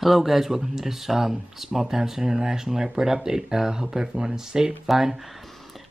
Hello guys, welcome to this um, Small Towns International Airport update. Uh, hope everyone is safe, fine.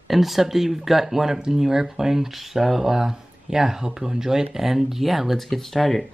In this update, we've got one of the new airplanes, so uh, yeah, hope you'll enjoy it. And yeah, let's get started.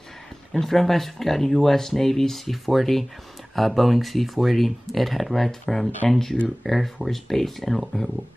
In front of us, we've got a U.S. Navy C-40, uh, Boeing C-40. It had right from Andrew Air Force Base and,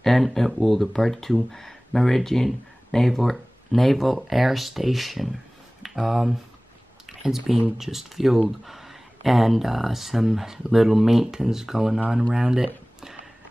and it will depart to Meridian Naval, Naval Air Station. Um, it's being just fueled and uh, some little maintenance going on around it.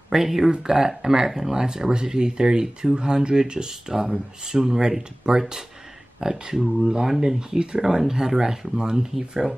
Right here we've got American Airlines Airbus A330 200 just uh, soon ready to depart uh, to London Heathrow and head right from London Heathrow.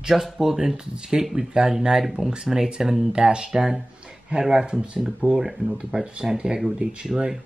Just pulled into this gate we've got United Boeing 787-10 head right from Singapore and will depart to Santiago de Chile.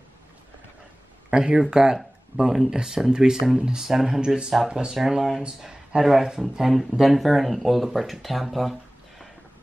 Right here we've got Boeing 737-700 Southwest Airlines head right from Denver and all the depart to Tampa.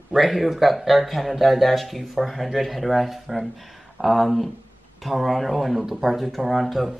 Right here we've got Air Canada Dash Q400 head right from um, Toronto and all the depart to Toronto.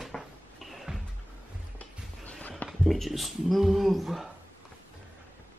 Let me just move.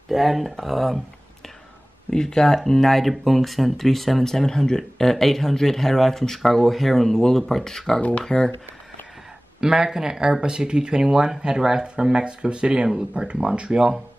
Then um, we've got United Boeing 737 700, uh, 800 head right from Chicago O'Hare and we'll depart to Chicago O'Hare. American Airbus A321 had arrived from Mexico City and will depart to Montreal.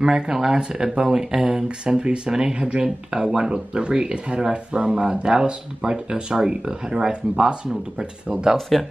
American Airlines at Boeing 737-800 uh, one delivery. It had arrived from uh, Dallas, depart, uh, sorry, it had arrived from Boston, will depart to Philadelphia.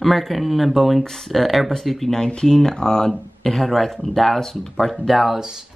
American Boeing's uh, Airbus A319, uh, it had arrived from Dallas, will depart to Dallas.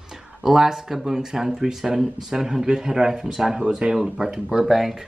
Alaska Boeing 737-700 had arrived from San Jose, will depart to Burbank.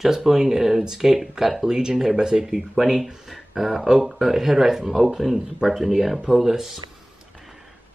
Just Boeing uh, Escape, got Allegiant Airbus A320, uh, Oak, uh, head right from Oakland, depart to Indianapolis.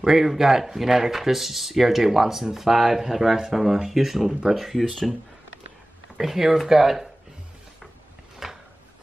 Right here we've got United Express ERJ 175, head right from uh, Houston, will depart to Houston. Right here we've got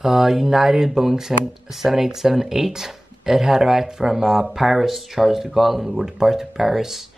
uh, United Boeing 7878, it had right from uh, Paris, Charles de Gaulle, and will depart to Paris.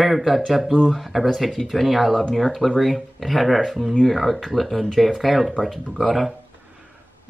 Right, we've got JetBlue, Airbus A320, I Love New York livery. It had right from New York, uh, JFK, will depart to Bogota.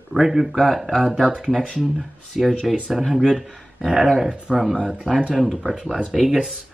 Right, we've got uh, Delta Connection, CRJ 700. It had right from Atlanta and depart to Las Vegas.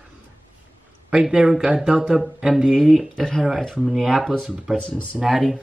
Right there, we've got Delta MD-80. It had right from Minneapolis, will depart to Cincinnati.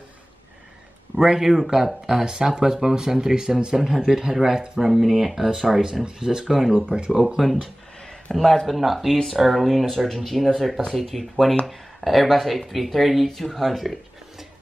Right here, we've got uh, Southwest Boeing 737-700, head right from Minne uh, sorry, San Francisco, and will depart to Oakland. And last but not least, Aerolíneas Argentinas Airbus A320, uh, Airbus A330, 200.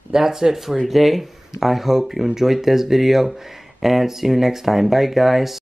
That's it for today. I hope you enjoyed this video, and see you next time. Bye, guys.